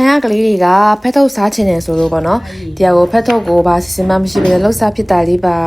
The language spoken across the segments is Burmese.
ဆိုင်ရကလေးတွေကဖက်ထုတ်စားချင်တယ်ဆိုလို့ပေါ့နော်တရားကိုဖက်ထုတ်ကိုဘာစီစဉ်မှမရှိဘဲလှုပ်စားဖြစ်တာလေးပါ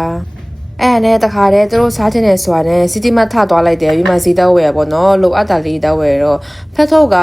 အဲ့ဒါနဲ့တခါတည်းသူတို့စားချင်တယ်ဆိုတာနဲ့စီတီမတ်ထသွားလိုက်တယ်ပြီးမှစီတော့ဝယ်ပေါ့နော်လိုအပ်တာလေးတော့ဝယ်တော့ဖက်ထုတ်က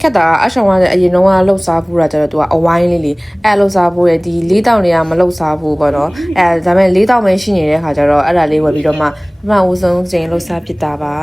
ခက်တာအဆောင်ကအရင်တော့လှုပ်စားဘူးတာကျတော့သူကအဝိုင်းလေးလေးအဲ့လှုပ်စားဖို့ရဲ့ဒီ၄တောင်တွေကမလှုပ်စားဘူးပေါ့နော်အဲ့ဒါပေမဲ့၄တောင်ပဲရှိနေတဲ့ခါကျတော့အဲ့ဒါလေးဝယ်ပြီးတော့မှပထမဦးဆုံးချိန်လှုပ်စားဖြစ်တာပါ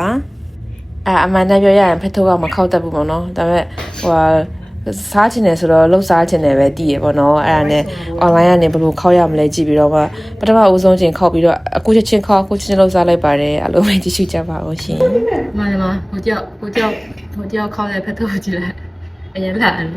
အဲအမှန်တမ်းပြောရရင်ဖက်ထုတ်ကမခောက်တတ်ဘူးပေါ့နော်ဒါပေမဲ့ဟိုဟာ စားချင်တယ်ဆိုတော့လှုပ်စားချင်တယ်ပဲတည်ရပေါ့နော်အဲ့ဒါနဲ့ online ကနေဘယ်လိုခောက်ရမလဲကြည့်ပြီးတော့မှပထမအဦးဆုံးချင်းခောက်ပြီးတော့အခုချက်ချင်းခောက်အခုချက်ချင်းလှုပ်စားလိုက်ပါတယ်အလုံးပဲကြည့်ရှုကြပါဦးရှင်မမမဟိုကြောက်ဟိုကြောက်ဟိုကြောက်ခောက်တဲ့ဖက်ထုတ်ကြည့်လိုက်အရင်လာတယ်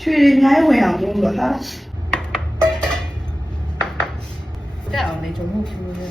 ရွှေတွေအများကြီးဝင်အောင်လုပ်လို့လားတက်အောင်လေကျွန်တော်ဖြူနေတယ်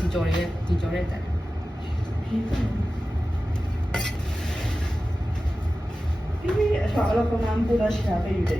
ဒီကြော်ရဲဒီကြော်ရဲတက် 找了公安部的其他的一个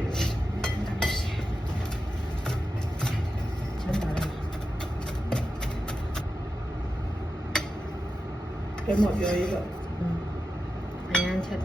给一个嗯咸菜的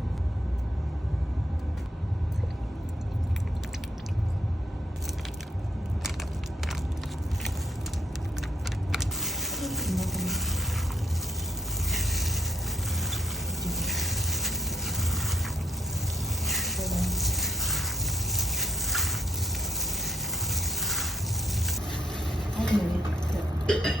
的。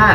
အာ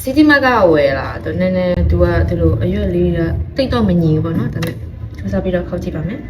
စီတီမကဝယ်လာတော့နည်းနည်းသူကဒီလိုအရွက်လေးကတိတ်တော့မညီဘူးပေါ့နော်ဒါပေမဲ့စူးစမ်းပြီးတော့ခောက်ကြည့်ပါမယ်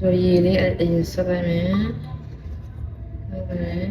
တို့ရေလေးအရင်စပ်လိုက်မယ်ဟုတ်တယ်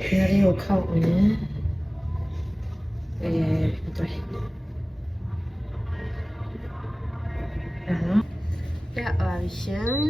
ဒီလေးကိုခောက်မယ် ရပါရှင်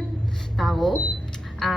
ဒါကိုအာ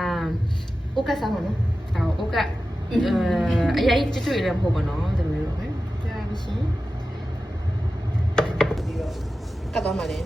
ဥက္ကစားမှာနော်ဒါကိုဥက္ကအဲအရင်ကျွတ်ကျွတ်လည်းမဟုတ်ပါနော်ဒီလိုလိုပဲရပါရှင်ကတ်တော့မှလည်း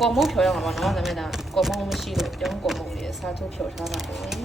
ကော်မုတ်ဖြော်ရမှာပါနော်ဒါပေမဲ့ဒါကော်မုတ်မရှိလို့ကျောင်းကော်မုတ်လေးအစားထိုးဖြော်ထားပါတယ်ဒီ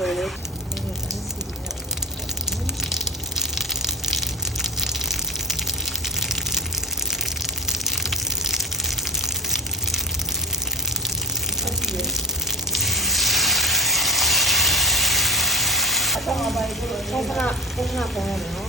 လိုလေးအဆောက်အပိုင်းကိုပုံစံပုံစံပုံရမယ်နော်ဒီမှာလက်ကိုလော က်နော်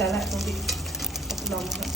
လာလာတော့ဒီလောက်နော်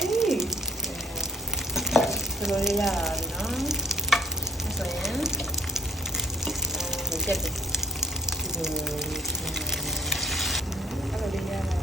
အေးဒီလိုလေးရပြီနော်အဲ့ဆိုရင်အဲဒီတက်တယ်ဒီလိုအဲ့လိုလေးရလာ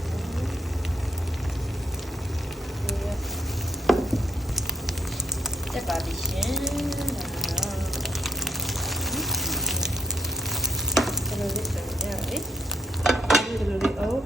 တက်ပါပြီရှင်ဒါ ဒီလိုလေးဆိုရပြီဒီလိုလေးအိုး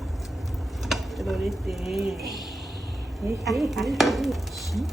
ဒီလိုလေးတင်ဟေးဟေးဟေးရှင်ရှင်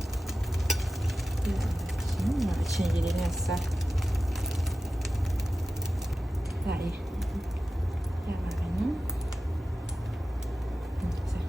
အချင်းကြီးလေးနဲ့စားဒါလေးရပါပြီနော်စား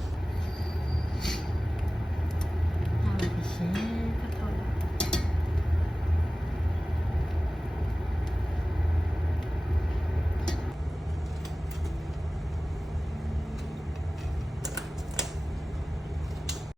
ပါပြီရှင်